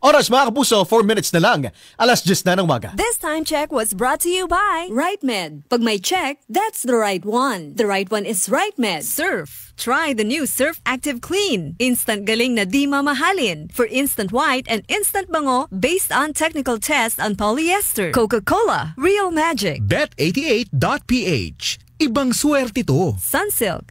Oras mga kapuso, 4 minutes na lang. Alas 10 na ng umaga. This time check was brought to you by Right Med. Pag may check, that's the right one. The right one is Right Med. Surf. Try the new Surf Active Clean. Instant galing na di mamahalin. For instant white and instant bango based on technical tests on polyester. Coca-Cola. Real magic. Bet88.ph. Ibang swerte to. Sunsilk.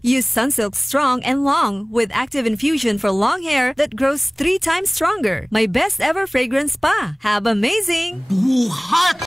Use Sunsilk strong and long with active infusion for long hair that grows three times stronger. My best ever fragrance pa. Have amazing. Buhat